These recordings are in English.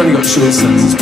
only got short sentences,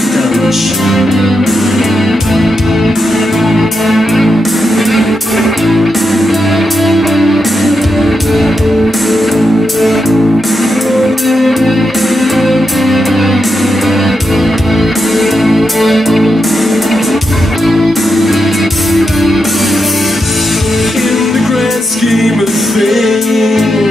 In the grand scheme of things,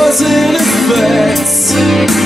cause and effect.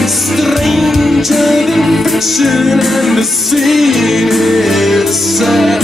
Stranger than fiction, and the scene is set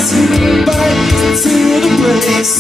back to the place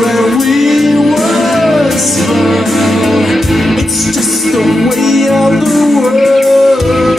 where we once found. It's just the way of the world.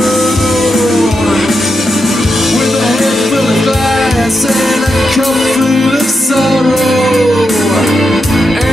With a head full of glass and a cup full of sorrow,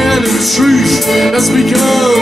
and a truth that's become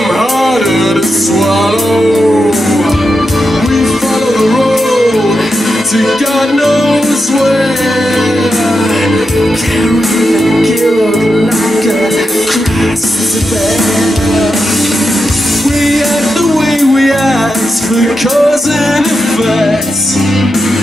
cause and effect.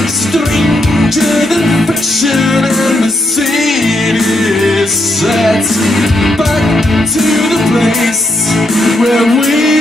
Stranger than fiction, and the scene is set back to the place where we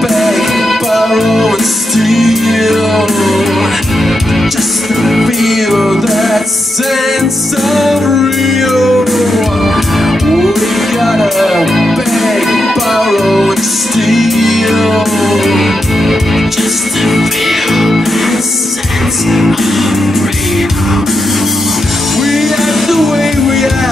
beg, borrow,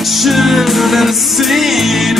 fiction, and the